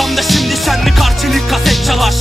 Adam da şimdi senli karşılık kaset çalar.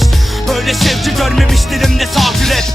Böyle sevci görmemiş dilimde safi rap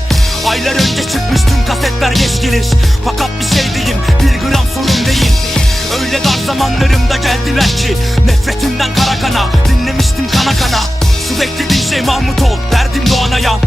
Aylar önce çıkmış tüm kasetler geç gelir. Fakat bir şey diyeyim bir gram sorun değil. Öyle dar zamanlarımda geldiler ki Nefretimden kara kana. Dinlemiştim kana kana. Sürekli DJ Mahmut ol Derdim Doğan'a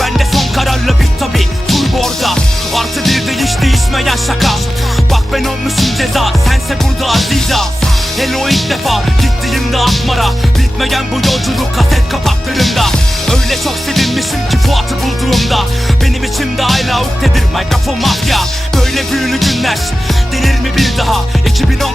Ben de son kararla bit tabi Full borda. Artı bir de hiç değişmeyen şaka. Bak ben olmuşum ceza Sense burada Aziza. Hele o ilk defa gittiğimde Akmar'a Bitmeyen bu yolculuk kaset kapaklarında Öyle çok sevinmişim ki Fuat'ı bulduğumda. Benim içimde hala uktedir mikrofon mafya. Böyle büyülü günler Gelir mi bir daha? 2010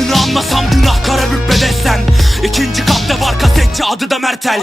Adını anmasam günah kara bedesten İkinci katta var kasetçi adı da Mertel.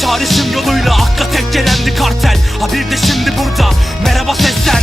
Çağrışım yoluyla akka tek gelendi kartel. Ha bir de şimdi burada merhaba seslen.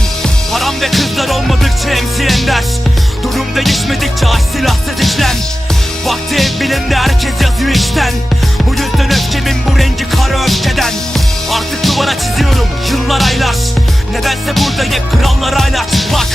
Param ve kızlar olmadıkça MC Ender. Durum değişmedikçe aç silahsız içlen Vakti ev bilimde herkes yazıyor içten Bu yüzden öfkemin bu rengi kara öfkeden. Artık duvara çiziyorum yıllar aylar. Nedense burada hep krallar hala çıplak.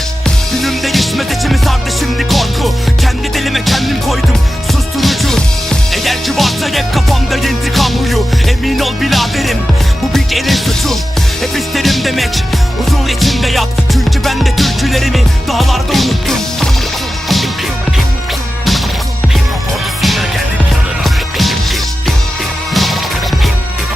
Günüm değişmez içimi sardı şimdi korku Dilime kendim koydum. Susturucu. Eğer ki varsa hep kafamda intikam huyu Emin ol biraderim bu bir elin suçu. Hep isterim demek huzur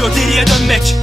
oluyor geriye dönmek.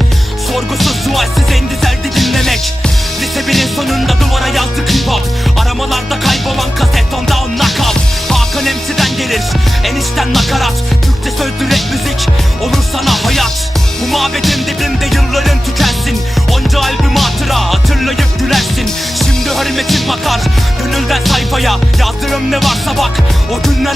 Sorgusuz sualsiz en güzeldi dinlemek. Lise birin sonunda duvara yazdık hip hop Aramalarda kaybolan kaset on down knockout Hakan MC'den gelir enişten nakarat. Türkçe sözlü rap müzik olur sana hayat. Bu mabedin dibinde yılların tükensin. Onca albüm hatıra hatırlayıp gülersin. Şimdi hürmetin bakar gönülden sayfaya. Yazdığım ne varsa bak o günler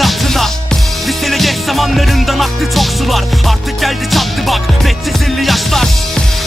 aklına Liselecek zamanlarından aklı çok sular. Artık geldi çattı bak metrezinli yaşlar.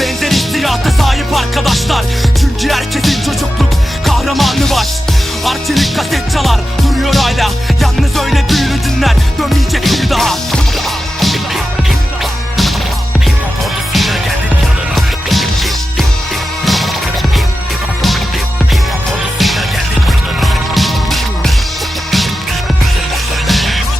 Benzer istirahata sahip arkadaşlar. Çünkü herkesin çocukluk kahramanı var. Arçelik kaset çalar duruyor hala.